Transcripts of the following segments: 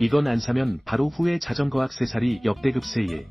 이건 안 사면 바로 후회 자전거 악세사리 역대급 세일.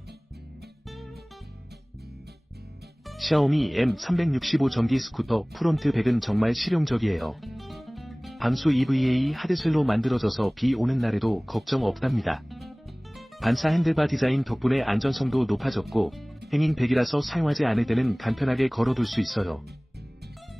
샤오미 M365 전기 스쿠터 프론트 백은 정말 실용적이에요. 방수 EVA 하드셀로 만들어져서 비 오는 날에도 걱정 없답니다. 반사 핸들바 디자인 덕분에 안전성도 높아졌고 행인 백이라서 사용하지 않을 때는 간편하게 걸어둘 수 있어요.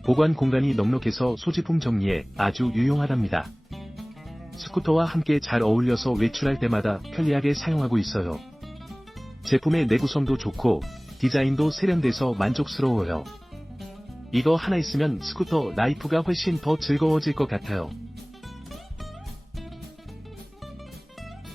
보관 공간이 넉넉해서 소지품 정리에 아주 유용하답니다. 스쿠터와 함께 잘 어울려서 외출할 때마다 편리하게 사용하고 있어요. 제품의 내구성도 좋고 디자인도 세련돼서 만족스러워요. 이거 하나 있으면 스쿠터 라이프가 훨씬 더 즐거워질 것 같아요.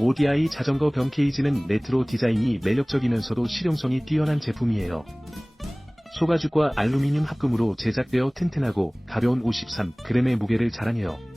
ODI 자전거 병 케이지는 레트로 디자인이 매력적이면서도 실용성이 뛰어난 제품이에요. 소가죽과 알루미늄 합금으로 제작되어 튼튼하고 가벼운 53g의 무게를 자랑해요.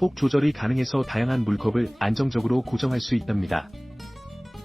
폭 조절이 가능해서 다양한 물컵을 안정적으로 고정할 수 있답니다.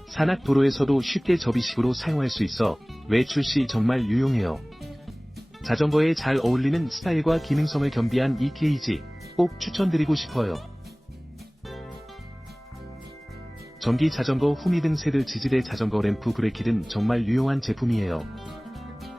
산악 도로에서도 쉽게 접이식으로 사용할 수 있어 외출 시 정말 유용해요. 자전거에 잘 어울리는 스타일과 기능성을 겸비한 이 케이지 꼭 추천드리고 싶어요. 전기 자전거 후미등 새들 지지대 자전거 램프 브레이키등 정말 유용한 제품이에요.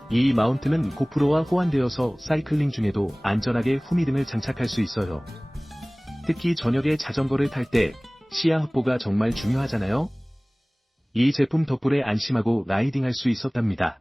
이 마운트는 고프로와 호환되어서 사이클링 중에도 안전하게 후미 등을 장착할 수 있어요. 특히 저녁에 자전거를 탈 때 시야 확보가 정말 중요하잖아요? 이 제품 덕분에 안심하고 라이딩할 수 있었답니다.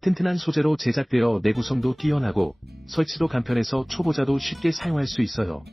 튼튼한 소재로 제작되어 내구성도 뛰어나고 설치도 간편해서 초보자도 쉽게 사용할 수 있어요.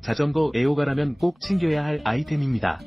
자전거 애호가라면 꼭 챙겨야 할 아이템입니다.